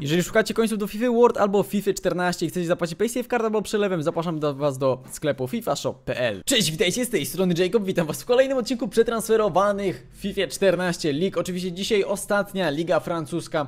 Jeżeli szukacie końców do FIFA World albo FIFA 14 i chcecie zapłacić PaySafe Card albo przelewem, zapraszam do was do sklepu fifashop.pl Cześć, witajcie, z tej strony Jacob, witam was w kolejnym odcinku przetransferowanych FIFA 14 League. Oczywiście dzisiaj ostatnia Liga Francuska.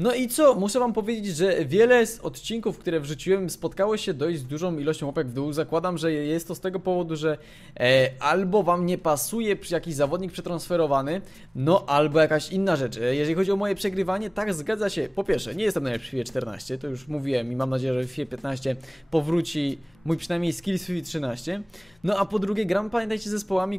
No i co? Muszę wam powiedzieć, że wiele z odcinków, które wrzuciłem spotkało się dość dużą ilością łapek w dół. Zakładam, że jest to z tego powodu, że e, albo wam nie pasuje jakiś zawodnik przetransferowany, no albo jakaś inna rzecz. E, jeżeli chodzi o moje przegrywanie, tak zgadza się. Po pierwsze, nie jestem najlepszy w FIFA 14, to już mówiłem i mam nadzieję, że w FIFA 15 powróci mój przynajmniej skills w FIFA 13. No a po drugie, gram, pamiętajcie, zespołami,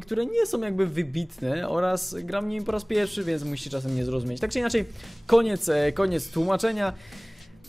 które nie są jakby wybitne oraz gram nimi po raz pierwszy, więc musicie czasem nie zrozumieć. Tak czy inaczej, koniec, e, koniec tłumaczenia.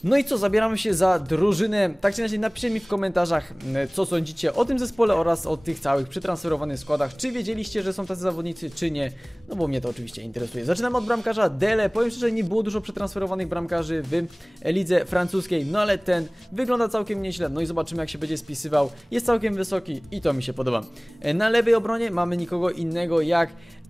No i co, zabieramy się za drużynę. Tak czy inaczej, napiszcie mi w komentarzach, m, co sądzicie o tym zespole oraz o tych całych przetransferowanych składach. Czy wiedzieliście, że są tacy zawodnicy, czy nie? No bo mnie to oczywiście interesuje. Zaczynamy od bramkarza Dele. Powiem szczerze, nie było dużo przetransferowanych bramkarzy w lidze francuskiej, no ale ten wygląda całkiem nieźle. No i zobaczymy, jak się będzie spisywał. Jest całkiem wysoki i to mi się podoba. E, Na lewej obronie mamy nikogo innego jak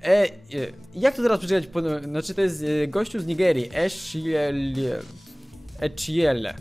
E, e, jak to teraz przeczytać? Znaczy to jest e, gościu z Nigerii, Eshiel... Echiele.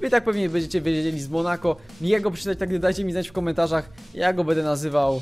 Wy tak pewnie będziecie wiedzieli z Monako. Jak go przeczytać, tak dajcie mi znać w komentarzach. Ja go będę nazywał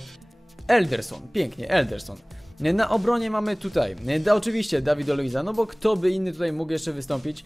Elderson. Pięknie, Elderson. Na obronie mamy tutaj, da, oczywiście Dawid Luiza, no bo kto by inny tutaj mógł jeszcze wystąpić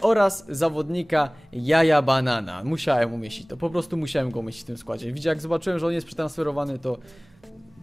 oraz zawodnika Jaja Banana. Musiałem umieścić to, po prostu musiałem go umieścić w tym składzie. Widzicie, jak zobaczyłem, że on jest przetransferowany, to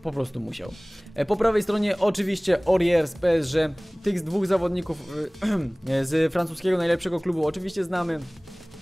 po prostu musiał. E, Po prawej stronie oczywiście Aurier z PSG. Tych z dwóch zawodników e, z francuskiego najlepszego klubu oczywiście znamy.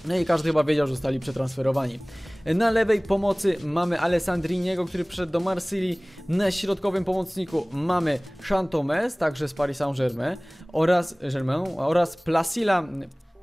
No i każdy chyba wiedział, że zostali przetransferowani. E, Na lewej pomocy mamy Alessandriniego, który przyszedł do Marsylii. Na środkowym pomocniku mamy Chantomez, także z Paris Saint-Germain oraz, Germain, oraz Plasila,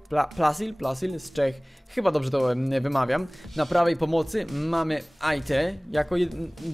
Pla, Plasil, Plasil z Czech, chyba dobrze to wymawiam. Na prawej pomocy mamy Aite, jako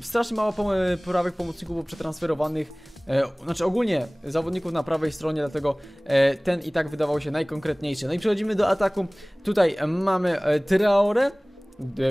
strasznie mało pom prawych pomocników przetransferowanych, e, znaczy ogólnie zawodników na prawej stronie, dlatego e, ten i tak wydawał się najkonkretniejszy. No i przechodzimy do ataku. Tutaj mamy e, Traore, e,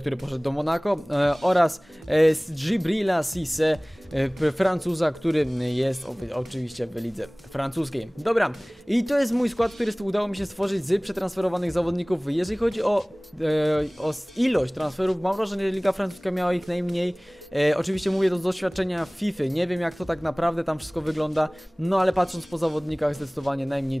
który poszedł do Monaco e, oraz e, Gibrila Cisse, e, p- Francuza, który jest oczywiście w lidze francuskiej. Dobra, i to jest mój skład, który udało mi się stworzyć z przetransferowanych zawodników. Jeżeli chodzi o, e, o ilość transferów, mam wrażenie, że Liga Francuska miała ich najmniej. E, oczywiście mówię to z doświadczenia FIFA, nie wiem jak to tak naprawdę tam wszystko wygląda, no ale patrząc po zawodnikach zdecydowanie najmniej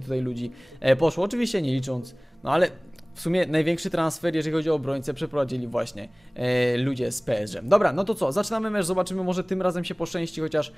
tutaj ludzi e, poszło, oczywiście nie licząc, no ale w sumie największy transfer, jeżeli chodzi o obrońcę, przeprowadzili właśnie e, ludzie z PSG. Dobra, no to co, zaczynamy mecz, zobaczymy, może tym razem się poszczęści, chociaż...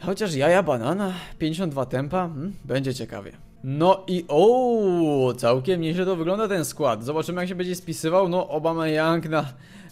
Chociaż jaja banana, 52 tempa, hmm, będzie ciekawie. No i o, całkiem nieźle to wygląda ten skład. Zobaczymy jak się będzie spisywał. No Obama Young na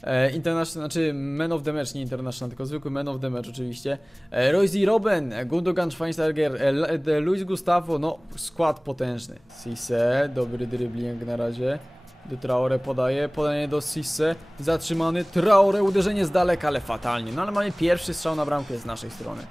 e, international, znaczy Man of the Match, nie international, tylko zwykły Man of the Match oczywiście. E, Royce Robben, Gundogan Schweinsteiger, e, e, Luis Gustavo, no skład potężny. Cisse, dobry dribbling na razie. Do Traore podaje, podanie do Cisse, zatrzymany, Traore, uderzenie z daleka, ale fatalnie. No ale mamy pierwszy strzał na bramkę z naszej strony.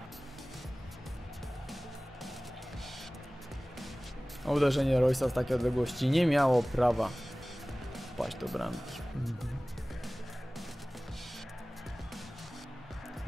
Uderzenie Royce'a z takiej odległości nie miało prawa wpaść do bramki.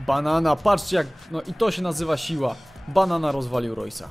Banana, patrzcie jak... No i to się nazywa siła. Banana rozwalił Royce'a.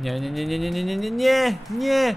Nie, nie, nie, nie, nie, nie, nie, nie, nie, nie!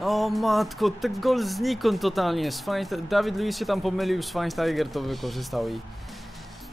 O matko, ten gol znikąd totalnie. Schwein- Dawid Luiz się tam pomylił, Schweinsteiger to wykorzystał i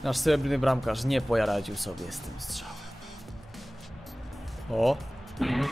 nasz srebrny bramkarz nie poradził sobie z tym strzałem. O!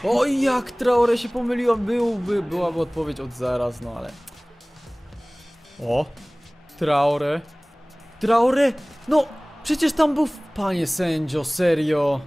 O jak Traore się pomyliła, byłby, byłaby odpowiedź od zaraz, no ale... O! Traore! Traore! No! Przecież tam był... Panie sędzio, serio!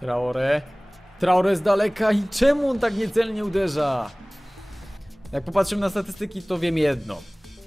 Traore! Traore z daleka i czemu on tak niecelnie uderza? Jak popatrzymy na statystyki, to wiem jedno.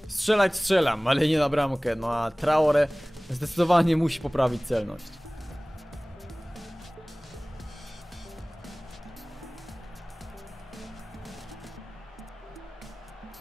Strzelać strzelam, ale nie na bramkę. No a Traore zdecydowanie musi poprawić celność.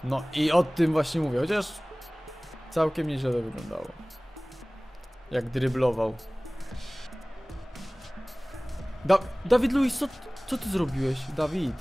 No i o tym właśnie mówię, chociaż całkiem nieźle to wyglądało. Jak dryblował. Da Dawid Luiz, co, co ty zrobiłeś? Dawid.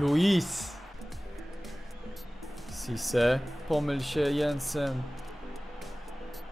Luis. Sise. Pomyl się Jensen.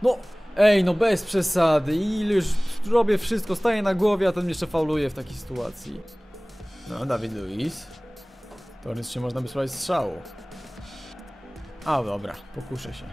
No, ej, no bez przesady. Ile już robię wszystko, staję na głowie, a ten jeszcze fauluje w takiej sytuacji. No, Dawid Luiz. Teoretycznie można by spróbować strzału. A, dobra, pokuszę się.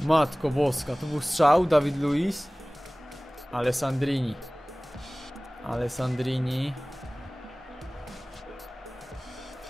Matko boska, to był strzał, Dawid Luiz. Alessandrini. Alessandrini.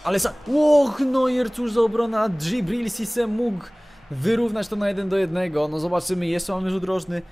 Ale sa... Och, Neuer, cóż za obrona. Gibril Cisse mógł wyrównać to na 1 do 1. No zobaczymy, jeszcze mamy rzut rożny.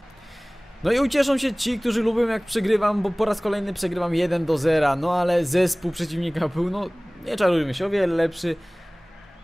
No i ucieszą się ci, którzy lubią jak przegrywam, bo po raz kolejny przegrywam 1 do 0. No ale zespół przeciwnika był, no nie czarujmy się, o wiele lepszy.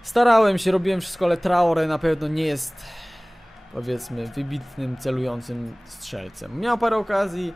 Starałem się, robiłem wszystko, ale Traore na pewno nie jest powiedzmy wybitnym, celującym strzelcem. Miał parę okazji,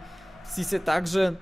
Cisse także.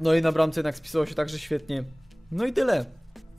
No i na bramce jednak spisało się także świetnie. No i tyle.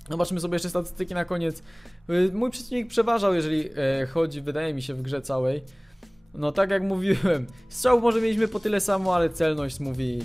Zobaczmy sobie jeszcze statystyki na koniec. Y, Mój przeciwnik przeważał, jeżeli e, chodzi, wydaje mi się, w grze całej. No tak jak mówiłem, strzałów może mieliśmy po tyle samo, ale celność mówi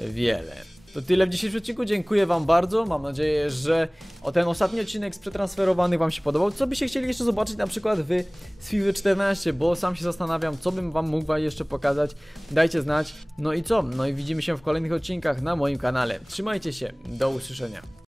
e, wiele. To tyle w dzisiejszym odcinku, dziękuję wam bardzo, mam nadzieję, że o ten ostatni odcinek z przetransferowanych wam się podobał. Co byście chcieli jeszcze zobaczyć na przykład wy z FIFA 14, bo sam się zastanawiam, co bym wam mógł jeszcze pokazać. Dajcie znać. No i co? No i widzimy się w kolejnych odcinkach na moim kanale. Trzymajcie się, do usłyszenia.